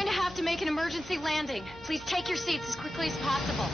going to have to make an emergency landing. Please take your seats as quickly as possible.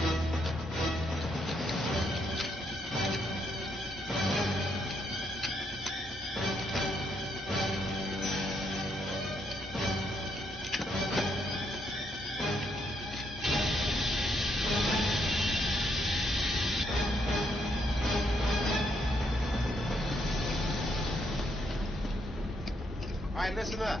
All right, listen up.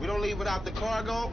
We don't leave without the cargo.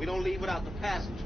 We don't leave without the passenger.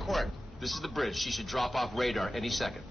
Court, this is the bridge. She should drop off radar any second.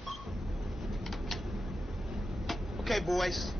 Okay, boys.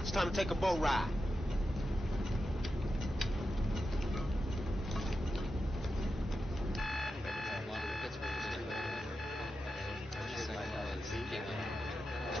It's time to take a boat ride.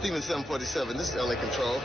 Steven 747, this is LA Control.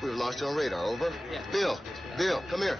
We've lost you on radar, over. Bill, Bill, come here.